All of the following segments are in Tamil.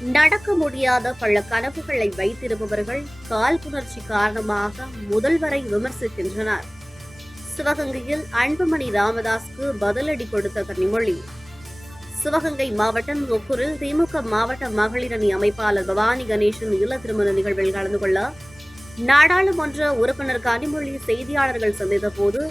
நடக்க முடியாத பல கனவுகளை வைத்திருப்பவர்கள் காழ்ப்புணர்ச்சி காரணமாக முதல்வரை விமர்சிக்கின்றனர். சிவகங்கையில் அன்புமணி ராமதாஸ்க்கு பதிலடி கொடுத்த கனிமொழி. சிவகங்கை மாவட்டம் ஒக்கூரில் திமுக மாவட்ட மகளிர் அணி அமைப்பாளர் பவானி கணேசன் இல்ல திருமண நிகழ்வில் கலந்து கொள்ள நாடாளுமன்ற உறுப்பினர் கனிமொழி செய்தியாளர்கள் சந்தித்த போது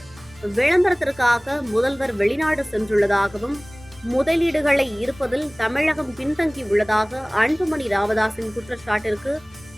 விளம்பரத்திற்காக முதல்வர் வெளிநாடு சென்றுள்ளதாகவும் முதலீடுகளை ஈர்ப்பதில் தமிழகம் பின்தங்கி உள்ளதாக அன்புமணி ராமதாசின் குற்றச்சாட்டிற்கு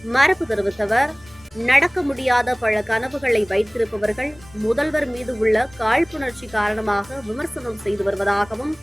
மறுப்பு தெரிவித்தவர். நடக்க முடியாத பல கனவுகளை வைத்திருப்பவர்கள் முதல்வர் மீது உள்ள காழ்ப்புணர்ச்சி காரணமாக விமர்சனம் செய்து வருவதாகவும்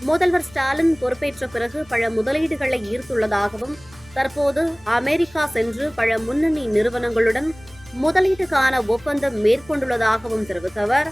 முதல்வர் ஸ்டாலின் பொறுப்பேற்ற பிறகு பல முதலீடுகளை ஈர்த்துள்ளதாகவும் தற்போது அமெரிக்கா சென்று பல முன்னணி நிறுவனங்களுடன் முதலீட்டுக்கான ஒப்பந்தம் மேற்கொண்டுள்ளதாகவும் தெரிவித்தவர்.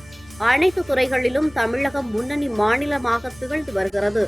அனைத்து துறைகளிலும் தமிழகம் முன்னணி மாநிலமாக திகழ்ந்து வருகிறது.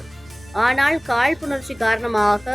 ஆனால் காழ்ப்புணர்ச்சி காரணமாக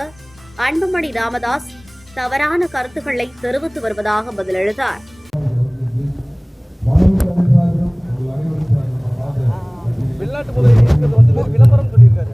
அன்புமணி ராமதாஸ் தவறான கருத்துக்களை தெரிவித்து வருவதாக பதிலளித்தார். வெளிநாட்டு முதலீடு இருக்கிறது வந்து விளம்பரம் சொல்லியிருக்காரு.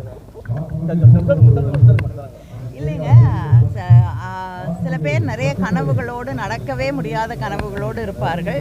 சில பேர் நிறைய கனவுகளோடு நடக்கவே முடியாத கனவுகளோடு இருப்பார்கள்.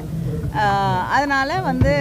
அதனால் வந்து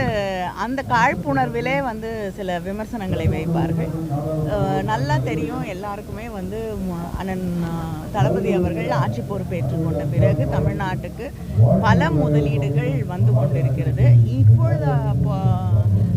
அந்த காழ்ப்புணர்விலே வந்து சில விமர்சனங்களை வைப்பார்கள். நல்லா தெரியும் எல்லாருக்குமே வந்து அண்ணன் தளபதி அவர்கள் ஆட்சி பொறுப்பேற்றுக் கொண்ட பிறகு தமிழ்நாட்டுக்கு பல முதலீடுகள் வந்து கொண்டிருக்கிறது. இப்பொழுது அப்போ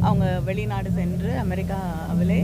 அவங்க வெளிநாடு சென்று அமெரிக்காவிலே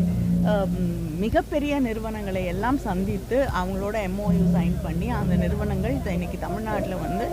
மிகப்பெரிய நிறுவனங்களை எல்லாம் சந்தித்து அவங்களோட எம்ஓயு சைன் பண்ணி அந்த நிறுவனங்கள் இன்னைக்கு தமிழ்நாட்டில் வந்து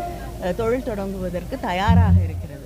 தொழில் தொடங்குவதற்கு தயாராக இருக்கிறது.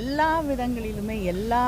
எல்லா விதங்களிலுமே எல்லா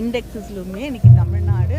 இண்டெக்ஸஸ்லுமே இன்னைக்கு தமிழ்நாடு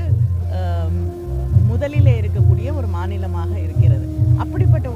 முதலில் முதலிலே இருக்கக்கூடிய ஒரு மாநிலமாக இருக்கிறது. அப்படிப்பட்ட